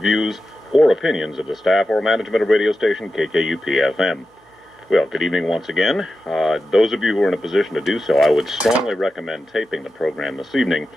views or opinions of the staff or management of radio station KKUP-FM. Well, good evening once again. Uh, those of you who are in a position to do so, I would strongly recommend taping the program this evening.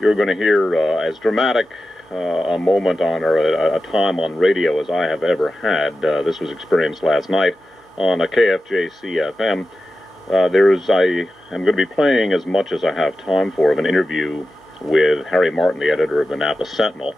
You're going to hear uh, as dramatic uh, a moment on or a, a, time on radio as I have ever had. Uh, this was experienced last night on a KFJC FM. Uh, there's I am going to be playing as much as I have time for of an interview with Harry Martin, the editor of the Napa Sentinel,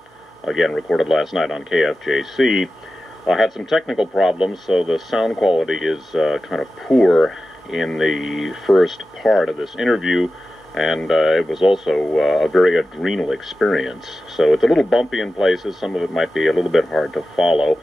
again recorded last night on KFJC. I had some technical problems, so the sound quality is uh, kind of poor in the first part of this interview, and uh, it was also uh, a very adrenal experience. So it's a little bumpy in places. Some of it might be a little bit hard to follow,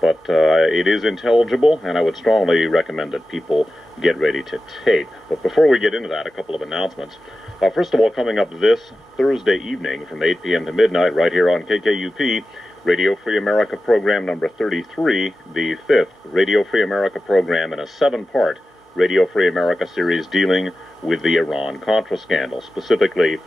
but uh, it is intelligible, and I would strongly recommend that people get ready to tape. But before we get into that, a couple of announcements. Uh, first of all, coming up this Thursday evening from 8 p.m. to midnight, right here on KKUP, Radio Free America program number 33, the fifth Radio Free America program in a seven-part Radio Free America series dealing with the Iran-Contra scandal. Specifically,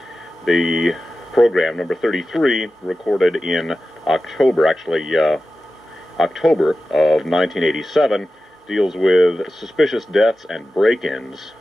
the program number 33, recorded in October, actually uh, October of 1987, deals with suspicious deaths and break-ins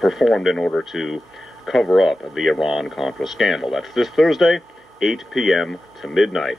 performed in order to cover up the Iran-Contra scandal. That's this Thursday, 8 p.m. to midnight.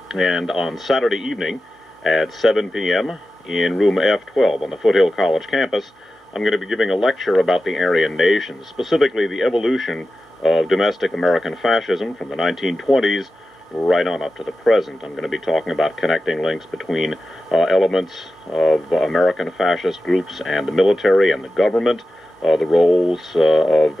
And on Saturday evening at 7 p.m. in room F12 on the Foothill College campus, I'm going to be giving a lecture about the Aryan nations, specifically the evolution of domestic American fascism from the 1920s right on up to the present. I'm going to be talking about connecting links between uh, elements of American fascist groups and the military and the government, uh, the roles uh, of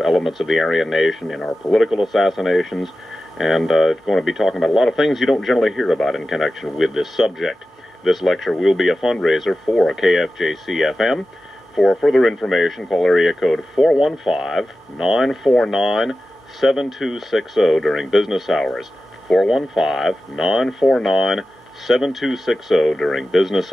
elements of the Aryan nation in our political assassinations, and uh, going to be talking about a lot of things you don't generally hear about in connection with this subject. This lecture will be a fundraiser for KFJC-FM. For further information, call area code 415-949-7260 during business hours. 415-949-7260 during business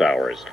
hours.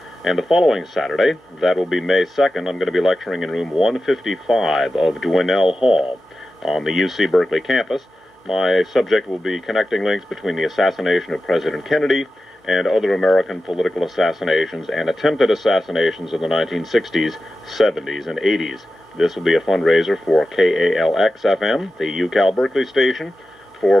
And the following Saturday, that will be May 2nd, I'm going to be lecturing in room 155 of Dwinelle Hall on the UC Berkeley campus. My subject will be connecting links between the assassination of President Kennedy and other American political assassinations and attempted assassinations of the 1960s, 70s, and 80s. This will be a fundraiser for KALX-FM, the UCal Berkeley station. For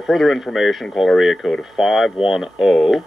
further information, call area code 510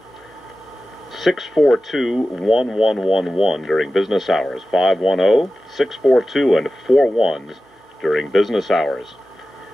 642 1111 during business hours. 510 642 and 41s during business hours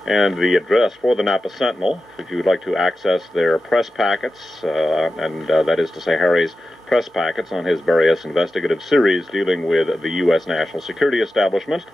and the address for the Napa Sentinel if you would like to access their press packets, uh, and uh, that is to say Harry's press packets on his various investigative series dealing with the U.S. national security establishment.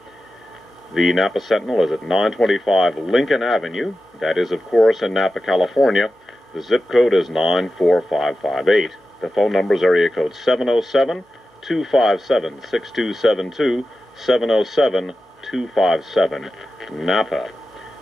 The Napa Sentinel is at 925 Lincoln Avenue. That is, of course, in Napa, California. The zip code is 94558. The phone number is area code 707 257 6272 707 257 Napa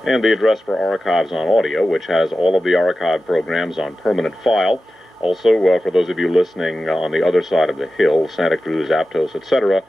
and the address for Archives on Audio, which has all of the archive programs on permanent file. Also, uh, for those of you listening on the other side of the hill, Santa Cruz, Aptos, etc.,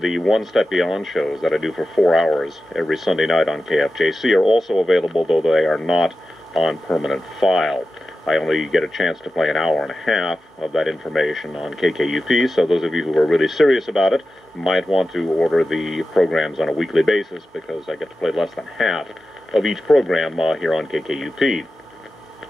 the One Step Beyond shows that I do for four hours every Sunday night on KFJC are also available, though they are not on permanent file. I only get a chance to play an hour and a half of that information on KKUP, so those of you who are really serious about it might want to order the programs on a weekly basis because I get to play less than half of each program uh, here on KKUP.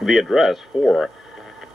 The address for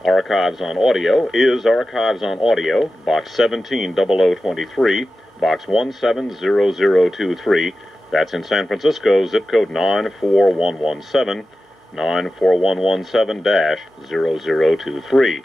Archives on Audio is Archives on Audio, Box 170023, Box 170023. That's in San Francisco, zip code 94117, 94117-0023.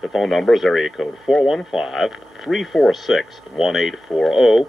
The phone number is area code 415-346-1840,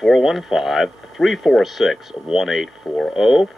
415-346-1840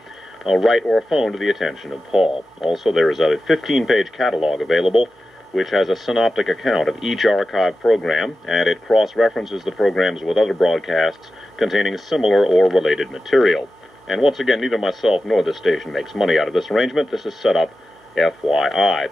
uh, write or phone to the attention of Paul. Also, there is a 15-page catalog available which has a synoptic account of each archive program, and it cross-references the programs with other broadcasts containing similar or related material. And once again, neither myself nor this station makes money out of this arrangement. This is set up FYI.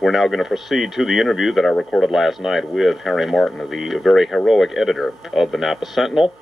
We're now going to proceed to the interview that I recorded last night with Harry Martin, the very heroic editor of the Napa Sentinel.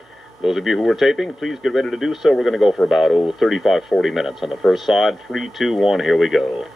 Those of you who are taping, please get ready to do so. We're going to go for about, oh, 35, 40 minutes on the first side. Three, two, one, here we go.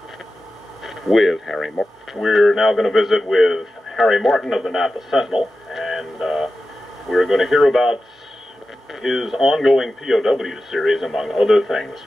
With Harry Martin. We're now going to visit with Harry Martin of the Napa Sentinel, and uh, we're going to hear about his ongoing POW series, among other things.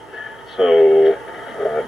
So, uh,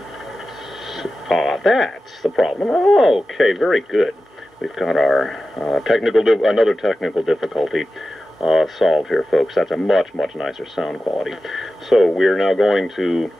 ah, that's the problem. Okay, very good. We've got our uh, technical, another technical difficulty uh, solved here, folks. That's a much, much nicer sound quality. So we're now going to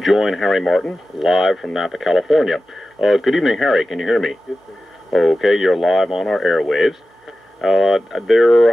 join Harry Martin live from Napa, California. Uh, good evening, Harry. Can you hear me? Yes, sir. Okay, you're live on our airwaves. Uh, there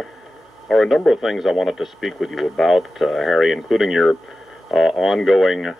are a number of things I wanted to speak with you about, uh, Harry, including your uh, ongoing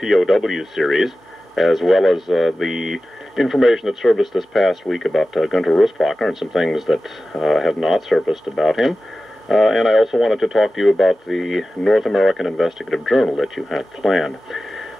POW series, as well as uh, the information that surfaced this past week about uh, Gunther Russbacher and some things that uh, have not surfaced about him. Uh, and I also wanted to talk to you about the North American Investigative Journal that you had planned.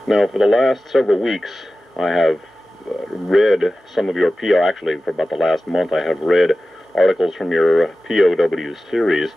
Now, for the last several weeks, I have uh, read some of your PR, actually, for about the last month, I have read articles from your POW series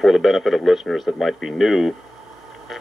for the benefit of listeners that might be new.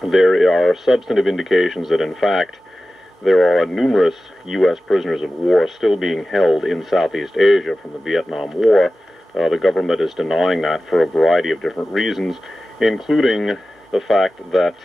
There are substantive indications that, in fact, there are numerous U.S. prisoners of war still being held in Southeast Asia from the Vietnam War. Uh, the government is denying that for a variety of different reasons, including the fact that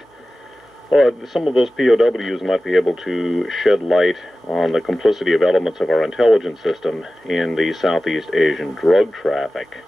uh, some of those POWs might be able to shed light on the complicity of elements of our intelligence system in the Southeast Asian drug traffic.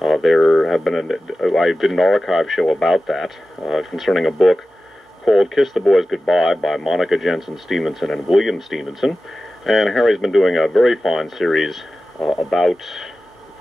Uh, there have been I did an archive show about that uh, concerning a book called Kiss the Boys Goodbye by Monika Jensen Stevenson and William Stevenson. And Harry's been doing a very fine series uh, about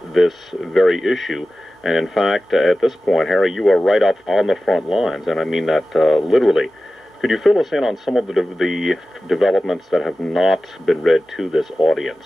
this very issue. And in fact, at this point, Harry, you are right up on the front lines, and I mean that uh, literally. Could you fill us in on some of the, de- the developments that have not been read to this audience?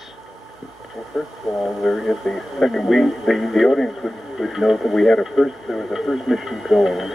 Well, first of all, there is a second. We the, the audience would, would know that we had a first. There was a first mission going.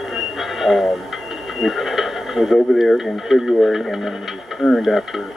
Um, which was over there in February and then returned after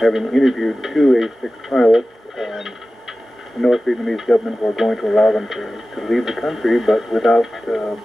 having interviewed two A-6 pilots. Um, the North Vietnamese government were going to allow them to, to leave the country, but without uh,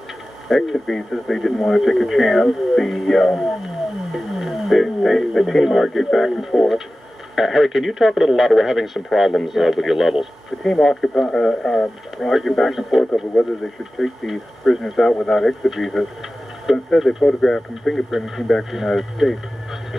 exit visas, they didn't want to take a chance. The, um, they, they, the team argued back and forth. Uh, Harry, can you talk a little louder? We're having some problems uh, with your levels. The team occupi- uh, uh, argued back and forth over whether they should take these prisoners out without exit visas. So instead, they photographed them, fingerprint, and came back to the United States.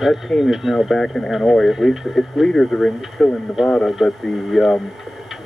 That team is now back in Hanoi. At least its leaders are in, still in Nevada, but the um,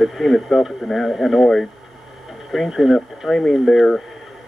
the team itself is in Hanoi. Strangely enough, timing their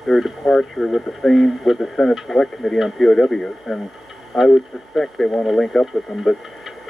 their departure with the same with the Senate Select Committee on POWs, and I would suspect they want to link up with them, but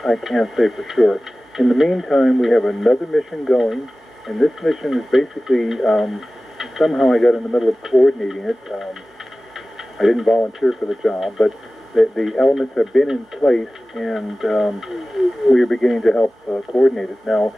I can't say for sure. In the meantime, we have another mission going, and this mission is basically um, somehow I got in the middle of coordinating it. Um, I didn't volunteer for the job, but the, the elements have been in place, and um, we are beginning to help uh, coordinate it. Now,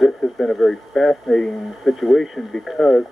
this has been a very fascinating situation because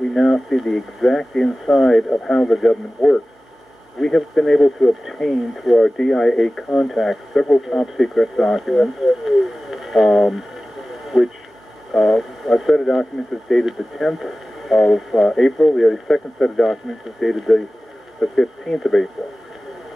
we now see the exact inside of how the government works. We have been able to obtain through our DIA contacts several top secret documents, um, which uh, a set of documents is dated the 10th of uh, April. The second set of documents is dated the the 15th of April.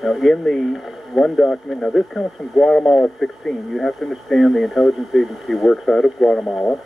Now, in the one document, now this comes from Guatemala 16. You have to understand the intelligence agency works out of Guatemala,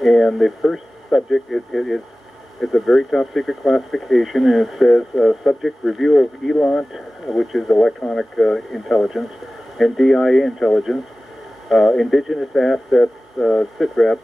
and the first subject is, is it's a very top secret classification, and it says uh, subject review of ELINT, which is electronic uh, intelligence, and DIA intelligence, uh, indigenous assets, uh, SITREP,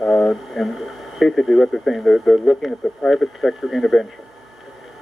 uh, and basically what they're saying, they're, they're looking at the private sector intervention.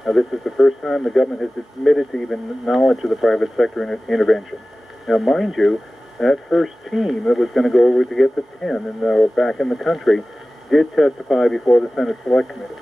Now, this is the first time the government has admitted to even knowledge of the private sector inter intervention. Now, mind you, that first team that was going to go over to get the 10 and they were back in the country did testify before the Senate Select Committee.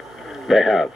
They have.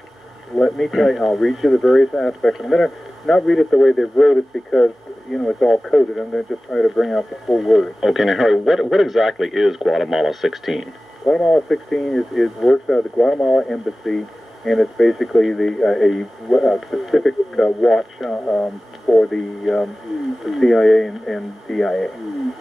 Let me tell you, I'll read you the various aspects. I'm going to not read it the way they wrote it because, you know, it's all coded. I'm going to just try to bring out the full words. Okay, now, Harry, what, what exactly is Guatemala 16? Guatemala 16 is, is works out of the Guatemala Embassy and it's basically the uh, a, a, specific uh, watch uh, um, for the, um, the CIA and, and, DIA.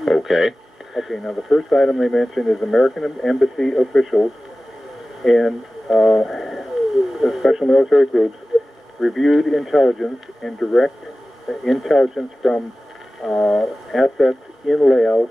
Okay. Okay. Now the first item they mentioned is American embassy officials and uh, special military groups reviewed intelligence and direct intelligence from uh, assets in Laos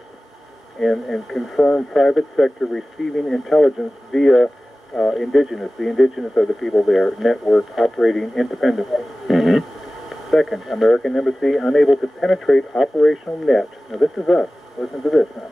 and, and confirm private sector receiving intelligence via uh, indigenous. The indigenous are the people there, network operating independently. Mm-hmm. Second, American Embassy unable to penetrate operational net. Now, this is us. Listen to this now.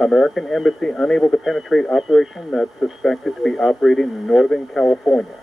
American Embassy unable to penetrate operational net suspected to be operating in Northern California.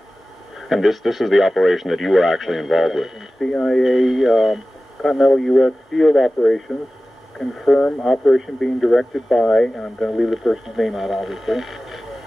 And this this is the operation that you were actually involved with. CIA um, Continental U.S. Field Operations confirm operation being directed by, and I'm going to leave the person's name out, obviously,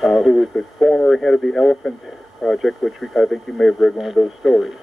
uh, who was the former head of the Elephant Project, which we, I think you may have read one of those stories.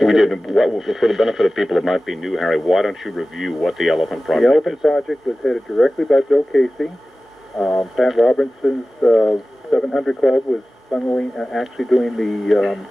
We did. What, for the benefit of people that might be new, Harry, why don't you review what the Elephant Project The Elephant is? Project was headed directly by Bill Casey. Um, Pat Robertson's uh, 700 Club was funneling, uh, actually doing the um,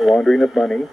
laundering of money.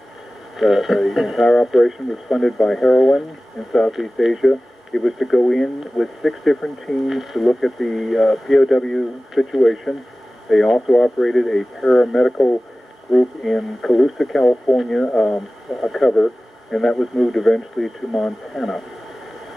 The, the entire operation was funded by heroin in Southeast Asia. It was to go in with six different teams to look at the uh, POW situation. They also operated a paramedical group in Colusa, California, um, a cover, and that was moved eventually to Montana.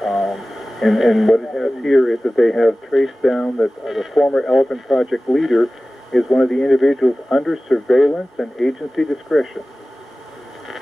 Um, and, and what it has here is that they have traced down that uh, the former Elephant Project leader is one of the individuals under surveillance and agency discretion.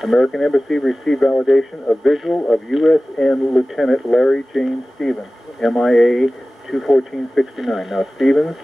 American Embassy received validation of visual of USN Lieutenant Larry James Stevens, MIA 21469. Now, Stevens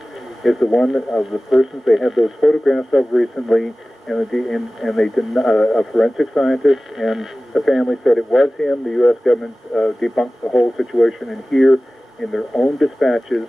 is the one of the persons they had those photographs of recently, and, the, and, and they uh, a forensic scientist and the family said it was him. The U.S. government uh, debunked the whole situation, and here, in their own dispatches,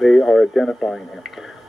they are identifying him.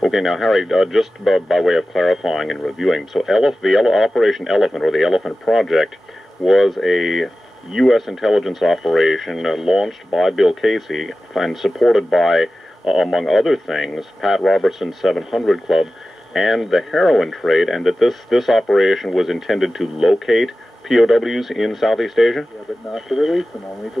Okay, now Harry, uh, just by, by, way of clarifying and reviewing, so Elef, the Ele- Operation Elephant or the Elephant Project was a U.S. intelligence operation uh, launched by Bill Casey and supported by, uh, among other things, Pat Robertson's 700 Club and the heroin trade, and that this this operation was intended to locate POWs in Southeast Asia. Yeah, but not to release them, only to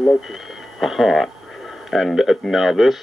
locate them. Aha. And uh, now this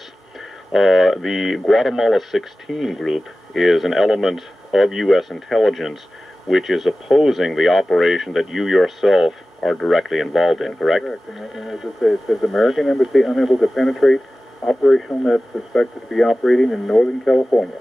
uh, the Guatemala 16 group is an element of U.S. intelligence which is opposing the operation that you yourself are directly involved in, correct? Correct. And, and as I say, it says American Embassy unable to penetrate operational nets suspected to be operating in Northern California.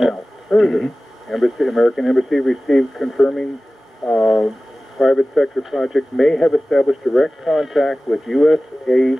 Now, further, mm-hmm. Embassy, American Embassy received confirming uh, private sector project may have established direct contact with USA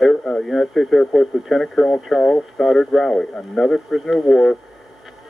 Air, uh, United States Air Force Lieutenant Colonel Charles Stoddard Rowley, another prisoner of war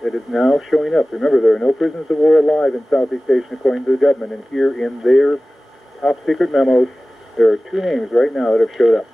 that is now showing up. Remember, there are no prisoners of war alive in Southeast Asia, according to the government, and here in their top secret memos, there are two names right now that have showed up.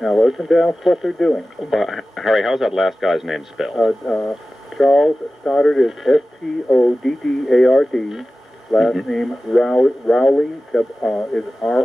Now, listen down what they're doing. Uh, Harry, how's that last guy's name spelled? Uh, uh, Charles Stoddard is S T O D D A R D. Last mm-hmm. name Rowley, Rowley uh, is R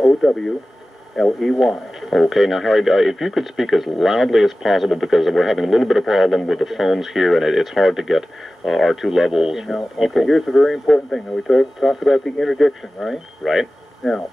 O W. L-E-Y. Okay, now, Harry, uh, if you could speak as loudly as possible because we're having a little bit of problem with the phones here, and it, it's hard to get uh, our two levels you know, Okay, here's a very important thing. Now, we talk, talked about the interdiction, right? Right. Now,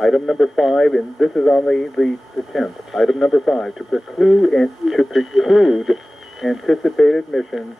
item number five, and this is on the, the, the 10th. Item number five, to preclude, and, to preclude anticipated missions,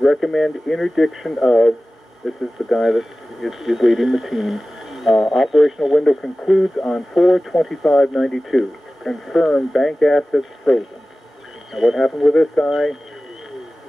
recommend interdiction of, this is the guy that is, is leading the team, Uh, operational window concludes on 425.92. Confirm bank assets frozen. Now, what happened with this guy?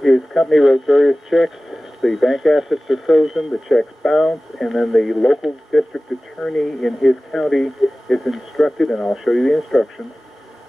His company wrote various checks. The bank assets are frozen, the checks bounce, and then the local district attorney in his county is instructed, and I'll show you the instructions,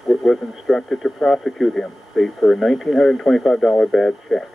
was instructed to prosecute him for a $1,925 bad check.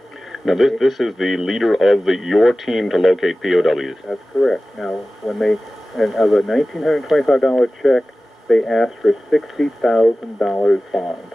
Now, this this is the leader of the your team to locate POWs. That's correct. Now, when they and of a $1,925 check, they asked for $60,000 bond.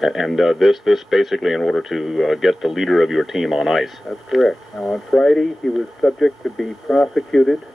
And uh, this, this basically in order to uh, get the leader of your team on ice. That's correct. Now on Friday, he was subject to be prosecuted,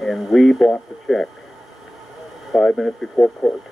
and we bought the check five minutes before court.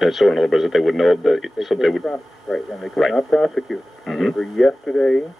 And so in other words, that they would know that they so they would right, and they could right. not prosecute. Mm-hmm. However, yesterday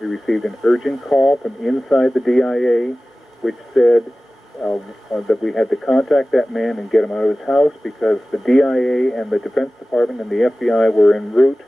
we received an urgent call from inside the DIA, which said uh, that we had to contact that man and get him out of his house because the DIA and the Defense Department and the FBI were en route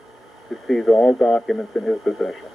to seize all documents in his possession.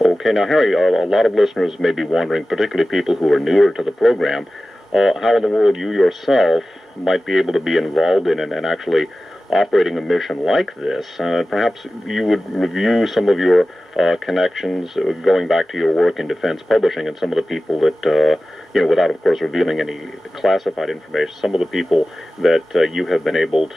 Okay, now, Harry, uh, a lot of listeners may be wondering, particularly people who are newer to the program, uh, how in the world you yourself might be able to be involved in and, and actually operating a mission like this, uh, perhaps you would review some of your uh, connections uh, going back to your work in defense publishing and some of the people that, uh, you know, without, of course, revealing any classified information, some of the people that uh, you have been able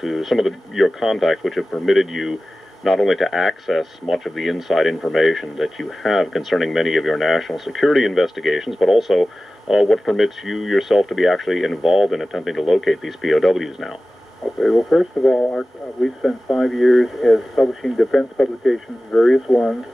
to, some of the, your contacts which have permitted you not only to access much of the inside information that you have concerning many of your national security investigations, but also uh, what permits you yourself to be actually involved in attempting to locate these POWs now. Okay, well, first of all, our, uh, we spent five years as publishing defense publications, various ones.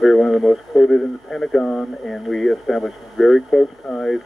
We were one of the most quoted in the Pentagon, and we established very close ties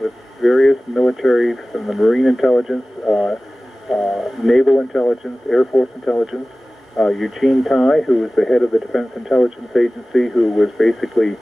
with various military from the Marine intelligence, uh, uh, Naval intelligence, Air Force intelligence. Uh, Eugene Tighe, who was the head of the Defense Intelligence Agency, who was basically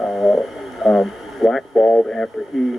uh, um, blackballed after he,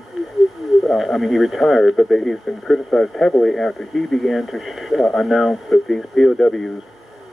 uh, I mean, he retired, but they, he's been criticized heavily after he began to uh, announce that these POWs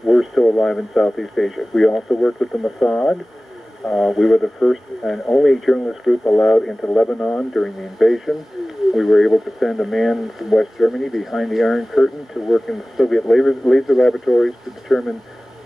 were still alive in Southeast Asia. We also worked with the Mossad. Uh, we were the first and only journalist group allowed into Lebanon during the invasion. We were able to send a man from West Germany behind the Iron Curtain to work in the Soviet laser, laser laboratories to determine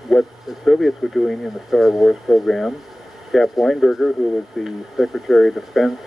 what the Soviets were doing in the Star Wars program. Cap Weinberger, who was the Secretary of Defense,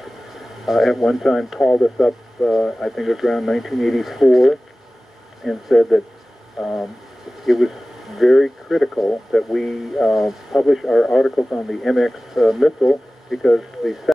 uh, at one time called us up, uh, I think it was around 1984, and said that um, it was very critical that we uh, publish our articles on the MX uh, missile because the